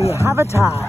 we have a tie.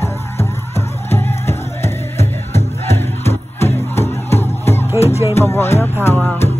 KJ Memorial Powwow.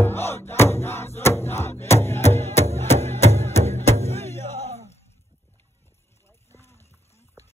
Oh,